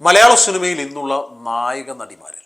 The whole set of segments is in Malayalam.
മലയാള സിനിമയിൽ ഇന്നുള്ള നായക നടിമാരിൽ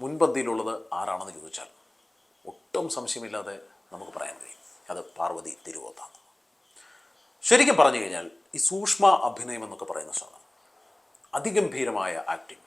മുൻപന്തിയിലുള്ളത് ആരാണെന്ന് ചോദിച്ചാൽ ഒട്ടും സംശയമില്ലാതെ നമുക്ക് പറയാൻ കഴിയും. അത് പാർവതി തിരുവോത്താണ്. ശരിക്കും പറഞ്ഞു കഴിഞ്ഞാൽ ഈ സൂക്ഷ്മ അഭിനയം എന്നൊക്കെ പറയുന്ന സാധനം അതിഗംഭീരമായ ആക്ടിങ്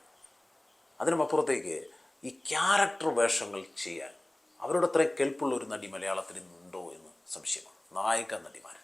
അതിനുമപ്പുറത്തേക്ക് ഈ ക്യാരക്ടർ വേഷങ്ങൾ ചെയ്യാൻ അവരുടെ അത്രയും കെൽപ്പുള്ള ഒരു നടി മലയാളത്തിൽ ഉണ്ടോ എന്ന് സംശയമാണ് നായക നടിമാർ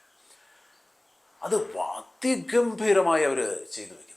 അത് അതിഗംഭീരമായി അവർ ചെയ്തു വെക്കുന്നത്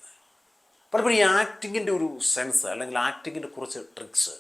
പലപ്പോഴും ഈ ആക്ടിങ്ങിന്റെ ഒരു സെൻസ് അല്ലെങ്കിൽ ആക്ടിങ്ങിന്റെ കുറച്ച് ട്രിക്സ്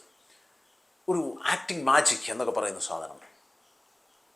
ഒരു ആക്ടിങ് മാജിക് എന്നൊക്കെ പറയുന്ന സാധനം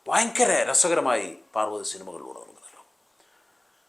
ഭയങ്കര രസകരമായി പാർവതി സിനിമകളിലൂടെ നൽകുന്നല്ലോ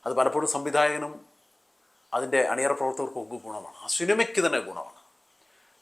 അത് പലപ്പോഴും സംവിധായകനും അതിന്റെ അണിയറ പ്രവർത്തകർക്കും ഒക്കെ ഗുണമാണ്. ആ സിനിമയ്ക്ക് തന്നെ ഗുണമാണ്.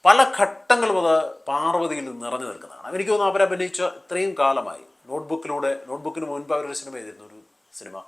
പല ഘട്ടങ്ങളും അത് പാർവതിയിൽ നിറഞ്ഞു നിൽക്കുന്നതാണ്. എനിക്ക് തോന്നുന്നു അവരഭിനയിച്ച ഇത്രയും കാലമായി നോട്ട്ബുക്കിലൂടെ നോട്ട്ബുക്കിന് മുൻപ് അവരൊരു സിനിമ ചെയ്തിരുന്നു ഒരു സിനിമ.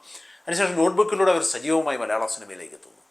അതിനുശേഷം നോട്ട്ബുക്കിലൂടെ അവർ സജീവമായി മലയാള സിനിമയിലേക്ക് എത്തുന്നു.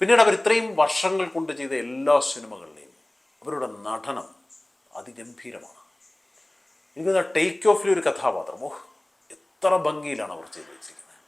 പിന്നീട് അവർ ഇത്രയും വർഷങ്ങൾ കൊണ്ട് ചെയ്ത എല്ലാ സിനിമകളിലെയും അവരുടെ നടനം അതിഗംഭീരമാണ്. എനിക്ക് ടേക്ക് ഓഫിലെ ഒരു കഥാപാത്രം. ഓഹ് എത്ര ഭംഗിയിലാണ് അവർ ചെയ്തു വെച്ചിരിക്കുന്നത്.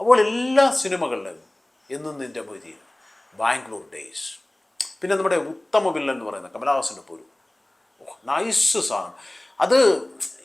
അപ്പോൾ എല്ലാ സിനിമകളിലും എന്നും നിന്റെ മൊയ്തി ബാംഗ്ലൂർ ഡേയ്സ് പിന്നെ നമ്മുടെ ഉത്തമ വില്ലൻ എന്ന് പറയുന്ന കമലഹാസന്റെ പോലും. ഓഹ് നൈസ് സാധനം. അത്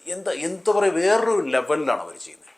എന്താ എന്താ പറയുക വേറൊരു ലെവലിലാണ് അവർ ചെയ്യുന്നത്.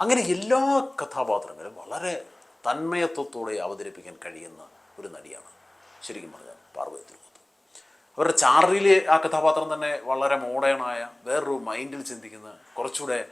അങ്ങനെ എല്ലാ കഥാപാത്രങ്ങളും വളരെ തന്മയത്വത്തോടെ അവതരിപ്പിക്കാൻ കഴിയുന്ന ഒരു നടിയാണ്. ശരിക്കും പറഞ്ഞാൽ പാർവതി തിരുവോത്ത് അവരുടെ ചാർലിയിലെ ആ കഥാപാത്രം തന്നെ വളരെ മോഡേണായ വേറൊരു മൈൻഡിൽ ചിന്തിക്കുന്ന കുറച്ചുകൂടെ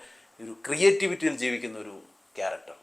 ഒരു ക്രിയേറ്റിവിറ്റിയിൽ ജീവിക്കുന്ന ഒരു ക്യാരക്ടർ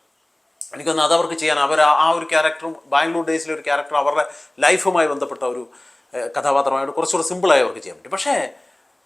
എനിക്കൊന്ന് അത് അവർക്ക് ചെയ്യാൻ അവർ ആ- ഒരു ക്യാരക്ടറും ബാംഗ്ലൂർ ഡേയ്സിലെ ഒരു ക്യാരക്ടർ അവരുടെ ലൈഫുമായി ബന്ധപ്പെട്ട ഒരു കഥാപാത്രമായിട്ട് കുറച്ചുകൂടെ സിമ്പിളായി അവർക്ക് ചെയ്യാൻ പറ്റും. പക്ഷേ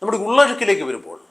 നമ്മുടെ ഉള്ളഴുക്കിലേക്ക് വരുമ്പോൾ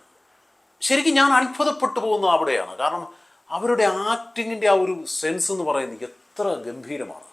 ശരിക്കും ഞാൻ അത്ഭുതപ്പെട്ടു പോകുന്നത് അവിടെയാണ്. കാരണം അവരുടെ ആക്ടിങ്ങിന്റെ ആ ഒരു സെൻസ് എന്ന് പറയുന്നത് എത്ര ഗംഭീരമാണ്.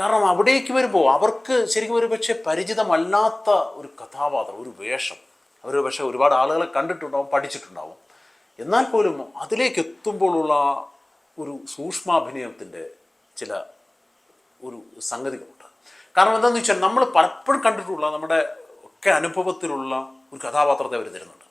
കാരണം അവിടേക്ക് വരുമ്പോൾ അവർക്ക് ശരിക്കും ഒരു പക്ഷേ പരിചിതമല്ലാത്ത ഒരു കഥാപാത്രം ഒരു വേഷം. അവർ പക്ഷേ ഒരുപാട് ആളുകളെ കണ്ടിട്ടുണ്ടാവും പഠിച്ചിട്ടുണ്ടാവും. എന്നാൽ പോലും അതിലേക്ക് എത്തുമ്പോഴുള്ള ഒരു സൂക്ഷ്മാഭിനയത്തിന്റെ ചില ഒരു സംഗതികളുണ്ട്. കാരണം എന്താണെന്ന് വെച്ചാൽ നമ്മൾ പലപ്പോഴും കണ്ടിട്ടുള്ള നമ്മുടെ ഒക്കെ അനുഭവത്തിലുള്ള ഒരു കഥാപാത്രത്തെ അവർ തരുന്നുണ്ട്.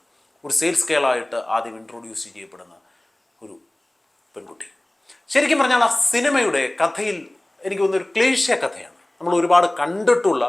ഒരു സെയിൽസ് സ്കെയിലായിട്ട് ആദ്യം ഇൻട്രൊഡ്യൂസ് ചെയ്യപ്പെടുന്ന ഒരു പെൺകുട്ടി. ശരിക്കും പറഞ്ഞാൽ ആ സിനിമയുടെ കഥയിൽ എനിക്ക് തോന്നുന്ന ഒരു ക്ലേശ്യ കഥയാണ്. നമ്മൾ ഒരുപാട് കണ്ടിട്ടുള്ള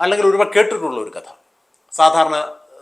അല്ലെങ്കിൽ ഒരുപാട് കേട്ടിട്ടുള്ള ഒരു കഥ. സാധാരണ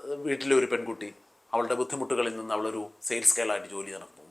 വീട്ടിലെ ഒരു പെൺകുട്ടി അവളുടെ ബുദ്ധിമുട്ടുകളിൽ നിന്ന് അവളൊരു സെയിൽസ് കേളായിട്ട് ജോലി നടക്കും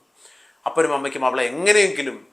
അപ്പനും അമ്മയ്ക്കും അവളെ എങ്ങനെയെങ്കിലും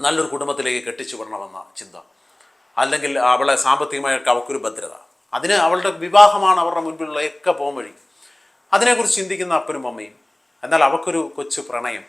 നല്ലൊരു കുടുംബത്തിലേക്ക് കെട്ടിച്ചു വിടണമെന്ന ചിന്ത. അല്ലെങ്കിൽ അവളെ സാമ്പത്തികമായിട്ട് അവൾക്കൊരു ഭദ്രത. അതിന് അവളുടെ വിവാഹമാണ് അവരുടെ മുൻപിലുള്ള ഒക്കെ പോംവഴി. അതിനെക്കുറിച്ച് ചിന്തിക്കുന്ന അപ്പനും അമ്മയും എന്നാൽ അവൾക്കൊരു കൊച്ചു പ്രണയം.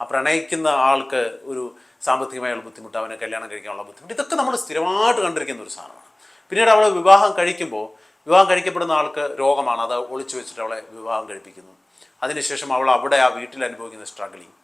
ആ പ്രണയിക്കുന്ന ആൾക്ക് ഒരു സാമ്പത്തികമായുള്ള ബുദ്ധിമുട്ട് അവനെ കല്യാണം കഴിക്കാനുള്ള ബുദ്ധിമുട്ട് ഇതൊക്കെ നമ്മൾ സ്ഥിരമായിട്ട് കണ്ടിരിക്കുന്ന ഒരു സാധനമാണ്. പിന്നീട് അവളെ വിവാഹം കഴിക്കുമ്പോൾ വിവാഹം കഴിക്കപ്പെടുന്ന ആൾക്ക് രോഗമാണ് അത് ഒളിച്ചു വെച്ചിട്ട് അവളെ വിവാഹം കഴിപ്പിക്കുന്നു. അതിനുശേഷം അവൾ അവിടെ ആ വീട്ടിൽ അനുഭവിക്കുന്ന സ്ട്രഗിളിങ്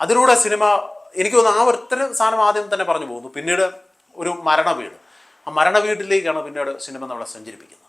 അതിലൂടെ സിനിമ എനിക്ക് തോന്നുന്നു ആ ഒരുത്തരം സാധനം ആദ്യം തന്നെ പറഞ്ഞു പോകുന്നു. പിന്നീട് ഒരു മരണ വീട് ആ മരണ വീട്ടിലേക്കാണ് പിന്നീട് സിനിമ നമ്മളെ സഞ്ചരിപ്പിക്കുന്നത്.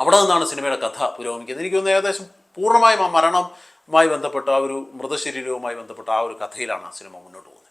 അവിടെ നിന്നാണ് സിനിമയുടെ കഥ പുരോഗമിക്കുന്നത്. എനിക്ക് തോന്നുന്നു ഏകദേശം പൂർണമായും ആ മരണവുമായി ബന്ധപ്പെട്ട ആ ഒരു മൃതശരീരവുമായി ബന്ധപ്പെട്ട ആ ഒരു കഥയിലാണ് ആ സിനിമ മുന്നോട്ട് പോകുന്നത്.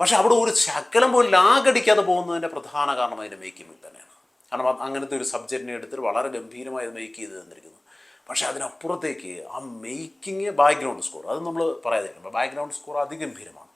പക്ഷെ അവിടെ ഒരു ശകലം പോലും ലാഗടിക്കാതെ പോകുന്നതിന്റെ പ്രധാന കാരണം അതിന്റെ മേക്കിംഗ് തന്നെയാണ്. കാരണം അങ്ങനത്തെ ഒരു സബ്ജക്റ്റിനെ എടുത്തിട്ട് വളരെ ഗംഭീരമായി അത് മേക്ക് ചെയ്ത് തന്നിരിക്കുന്നു. പക്ഷേ അതിനപ്പുറത്തേക്ക് ആ മേക്കിങ് ബാക്ക്ഗ്രൗണ്ട് സ്കോർ അത് നമ്മൾ പറയാതിരിക്കും ബാക്ക്ഗ്രൗണ്ട് സ്കോർ അതിഗംഭീരമാണ്.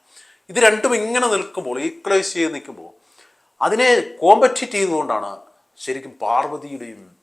ഇത് രണ്ടും ഇങ്ങനെ നിൽക്കുമ്പോൾ ഈക്വലൈസ് ചെയ്ത് നിൽക്കുമ്പോൾ അതിനെ കോമ്പറ്റീറ്റ് ചെയ്തുകൊണ്ടാണ് ശരിക്കും പാർവതിയുടെയും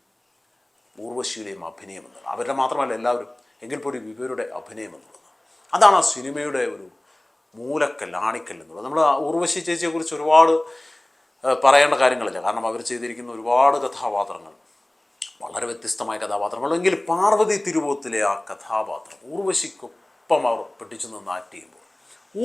ഊർവശിയുടെയും അഭിനയം എന്നുള്ളത്. അവരുടെ മാത്രമല്ല എല്ലാവരും എങ്കിൽ പോലും ഇവരുടെ അഭിനയം എന്നുള്ളത്. അതാണ് ആ സിനിമയുടെ ഒരു മൂലക്കൽ ആണിക്കൽ എന്നുള്ളത്. നമ്മൾ ഊർവശി ചേച്ചിയെക്കുറിച്ച് ഒരുപാട് പറയേണ്ട കാര്യങ്ങളില്ല. കാരണം അവർ ചെയ്തിരിക്കുന്ന ഒരുപാട് കഥാപാത്രങ്ങൾ. വളരെ വ്യത്യസ്തമായ കഥാപാത്രങ്ങൾ. എങ്കിൽ പാർവതി തിരുവോത്തിലെ ആ കഥാപാത്രം ഊർവശിക്കൊപ്പം അവർ പെട്ടിച്ചു നിന്ന് ആക്ട് ചെയ്യുമ്പോൾ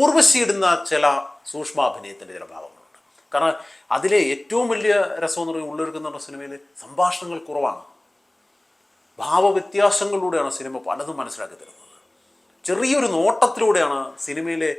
ഊർവശി ഇടുന്ന ചില സൂക്ഷ്മാഭിനയത്തിന്റെ ചില ഭാഗങ്ങളുണ്ട്. കാരണം അതിലെ ഏറ്റവും വലിയ രസം എന്ന് പറയുന്നത് ഉള്ളൊരുക്കുന്ന സിനിമയിൽ സംഭാഷണങ്ങൾ കുറവാണ്. ഭാവവ്യത്യാസങ്ങളിലൂടെയാണ് സിനിമ പലതും മനസ്സിലാക്കി തരുന്നത്. ചെറിയൊരു നോട്ടത്തിലൂടെയാണ് സിനിമയിലെ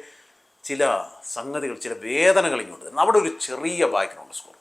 ചില സംഗതികൾ ചില വേദനകൾ ഇങ്ങോട്ട് അവിടെ ഒരു ചെറിയ ബാക്ക്ഗ്രൗണ്ട് സ്കോർ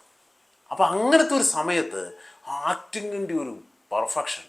അപ്പം അങ്ങനത്തെ ഒരു സമയത്ത് ആക്ടിങ്ങിന്റെ ഒരു പെർഫെക്ഷൻ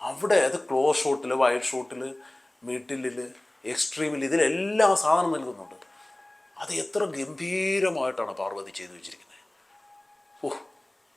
അവിടെ അത് ക്ലോസ് ഷോട്ടിൽ വൈഡ് ഷോട്ടിൽ മിഡിലിൽ എക്സ്ട്രീമിൽ ഇതിലെല്ലാം സാധനം നൽകുന്നുണ്ട്. അത് എത്ര ഗംഭീരമായിട്ടാണ് പാർവതി ചെയ്തു വെച്ചിരിക്കുന്നത്. ഓ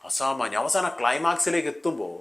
അസാമാന്യം. അവസാന ക്ലൈമാക്സിലേക്ക് എത്തുമ്പോൾ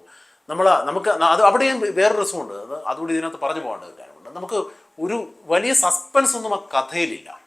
നമ്മൾ നമുക്ക് അത് അവിടെയും വേറൊരു രസമുണ്ട്. അത് അതുകൂടി ഇതിനകത്ത് പറഞ്ഞു പോകേണ്ട കാര്യമുണ്ട്. നമുക്ക് ഒരു വലിയ സസ്പെൻസ് ഒന്നും ആ കഥയിലില്ല.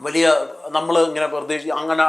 വലിയ നമ്മൾ ഇങ്ങനെ പ്രതീക്ഷ അങ്ങനെ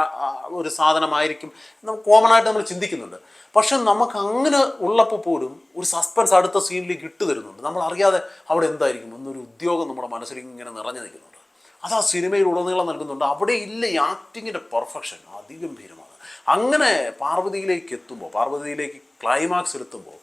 ഒരു സാധനമായിരിക്കും. നമുക്ക് കോമൺ ആയിട്ട് നമ്മൾ ചിന്തിക്കുന്നുണ്ട്. പക്ഷെ നമുക്ക് അങ്ങനെ ഉള്ളപ്പോൾ പോലും ഒരു സസ്പെൻസ് അടുത്ത സീനിലേക്ക് ഇട്ട് തരുന്നുണ്ട്. നമ്മൾ അറിയാതെ അവിടെ എന്തായിരിക്കും? എന്നൊരു ഉദ്യോഗം നമ്മുടെ മനസ്സിൽ ഇങ്ങനെ നിറഞ്ഞു നിൽക്കുന്നുണ്ട്. അത് ആ സിനിമയിൽ ഉടനീളം നൽകുന്നുണ്ട്. അവിടെ ഇല്ല ഈ ആക്ടിങ്ങിന്റെ പെർഫെക്ഷൻ അതിഗംഭീരമാണ്. അങ്ങനെ പാർവതിയിലേക്ക് എത്തുമ്പോൾ പാർവതിയിലേക്ക് ക്ലൈമാക്സ് എത്തുമ്പോൾ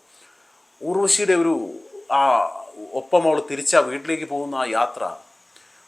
ഊർവശിയുടെ ഒരു ആ ഒപ്പം അവൾ തിരിച്ച വീട്ടിലേക്ക് പോകുന്ന ആ യാത്ര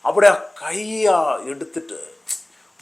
അവിടെ ആ കൈ എടുത്തിട്ട്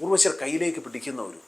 ഉർവശർ കയ്യിലേക്ക് പിടിക്കുന്ന ഒരു.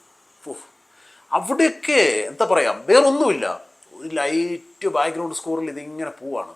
അവിടെയൊക്കെ എന്താ പറയാ വേറൊന്നുമില്ല. ഒരു ലൈറ്റ് ബാക്ക്ഗ്രൗണ്ട് സ്കോറിൽ ഇതിങ്ങനെ പോവാണ്.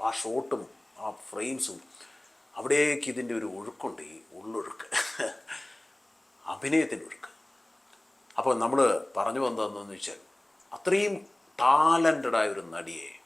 ആ ഷോട്ടും ആ ഫ്രെയിംസും. അവിടേക്ക് ഇതിന്റെ ഒരു ഒഴുക്കുണ്ട് ഈ ഉള്ളൊഴുക്ക്. അഭിനയത്തിന്റെ ഒഴുക്ക്. അപ്പോൾ നമ്മൾ പറഞ്ഞു വന്നതെന്ന് വെച്ചാൽ അത്രയും ടാലന്റഡായ ഒരു നടിയെ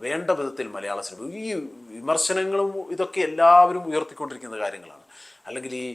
വേണ്ട വിധത്തിൽ മലയാള സിനിമ ഈ വിമർശനങ്ങളും ഇതൊക്കെ എല്ലാവരും ഉയർത്തിക്കൊണ്ടിരിക്കുന്ന കാര്യങ്ങളാണ്. അല്ലെങ്കിൽ ഈ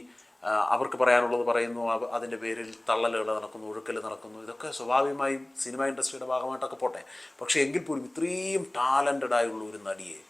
അവർക്ക് പറയാനുള്ളത് പറയുന്നു അതിന്റെ പേരിൽ തള്ളലുകൾ നടക്കുന്നു ഒഴുക്കൽ നടക്കുന്നു ഇതൊക്കെ സ്വാഭാവികമായും സിനിമ ഇൻഡസ്ട്രിയുടെ ഭാഗമായിട്ടൊക്കെ പോട്ടെ. പക്ഷേ എങ്കിൽ പോലും ഇത്രയും ടാലന്റഡ് ആയുള്ള ഒരു നടിയെ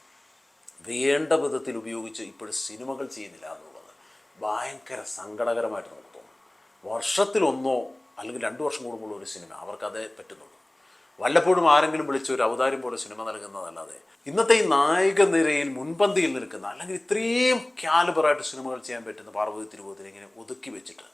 വേണ്ട വിധത്തിൽ ഉപയോഗിച്ച് ഇപ്പോഴും സിനിമകൾ ചെയ്യുന്നില്ല എന്നുള്ളത് ഭയങ്കര സങ്കടകരമായിട്ട് നമുക്ക് തോന്നും. വർഷത്തിലൊന്നോ അല്ലെങ്കിൽ രണ്ട് വർഷം കൂടുമ്പോൾ ഒരു സിനിമ അവർക്കതേ പറ്റുന്നുള്ളൂ. വല്ലപ്പോഴും ആരെങ്കിലും വിളിച്ച് ഒരു ഔദാര്യം പോലെ സിനിമ നൽകുന്നതല്ലാതെ ഇന്നത്തെ ഈ നായിക നിരയിൽ മുൻപന്തിയിൽ നിൽക്കുന്ന അല്ലെങ്കിൽ ഇത്രയും ക്യാലിബറായിട്ട് സിനിമകൾ ചെയ്യാൻ പറ്റുന്ന പാർവതി തിരുവോതിനെ ഇങ്ങനെ ഒതുക്കി വെച്ചിട്ട്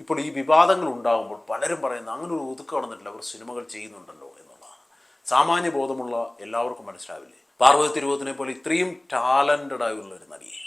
ഇപ്പോൾ ഈ വിവാദങ്ങൾ ഉണ്ടാകുമ്പോൾ പലരും പറയുന്ന അങ്ങനെ ഒരു ഒതുക്കം നടന്നിട്ടില്ല അവർ സിനിമകൾ ചെയ്യുന്നുണ്ടല്ലോ എന്നുള്ളതാണ്. സാമാന്യ ബോധമുള്ള എല്ലാവർക്കും മനസ്സിലാവില്ലേ? പാർവതി തിരുവോത്തിനെ പോലെ ഇത്രയും ടാലന്റഡ് ആയുള്ള ഒരു നടിയെ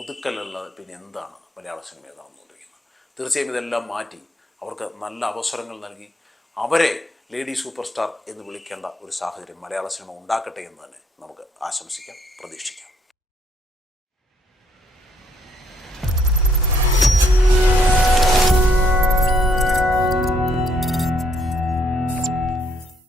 ഒതുക്കലല്ലാതെ പിന്നെ എന്താണ് മലയാള സിനിമ നടന്നുകൊണ്ടിരിക്കുന്നത്? തീർച്ചയായും ഇതെല്ലാം മാറ്റി അവർക്ക് നല്ല അവസരങ്ങൾ നൽകി അവരെ ലേഡി സൂപ്പർ സ്റ്റാർ എന്ന് വിളിക്കേണ്ട ഒരു സാഹചര്യം മലയാള സിനിമ ഉണ്ടാക്കട്ടെ എന്ന് തന്നെ നമുക്ക് ആശംസിക്കാം പ്രതീക്ഷിക്കാം.